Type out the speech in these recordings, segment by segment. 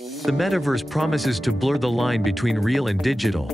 The metaverse promises to blur the line between real and digital.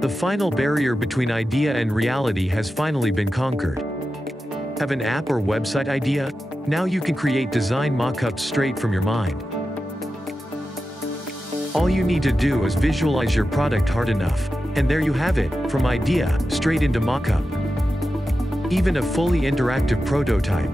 The final barrier between idea and reality has finally been conquered. Have an app or website idea? Now you can create design mockups straight from your mind. All you need to do is visualize your product hard enough, and there you have it, from idea, straight into mockup. Even a fully interactive prototype.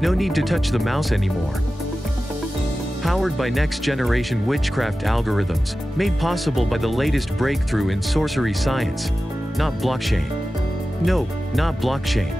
No need to touch the mouse anymore. Powered by next-generation witchcraft algorithms, made possible by the latest breakthrough in sorcery science. Not blockchain. No, not blockchain.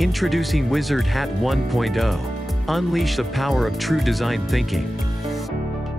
Introducing Uizard Hat 1.0. Unleash the power of true design thinking.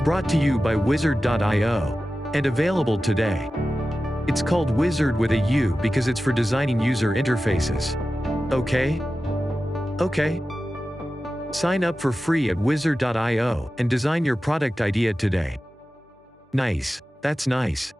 Brought to you by Uizard.io. And available today. It's called Uizard with a U because it's for designing user interfaces. Okay? Okay. Sign up for free at Uizard.io and design your product idea today. Nice. That's nice.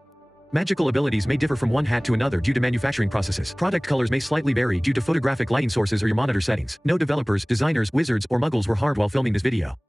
Magical abilities may differ from one hat to another due to manufacturing processes. Product colors may slightly vary due to photographic lighting sources or your monitor settings. No developers, designers, wizards, or muggles were harmed while filming this video.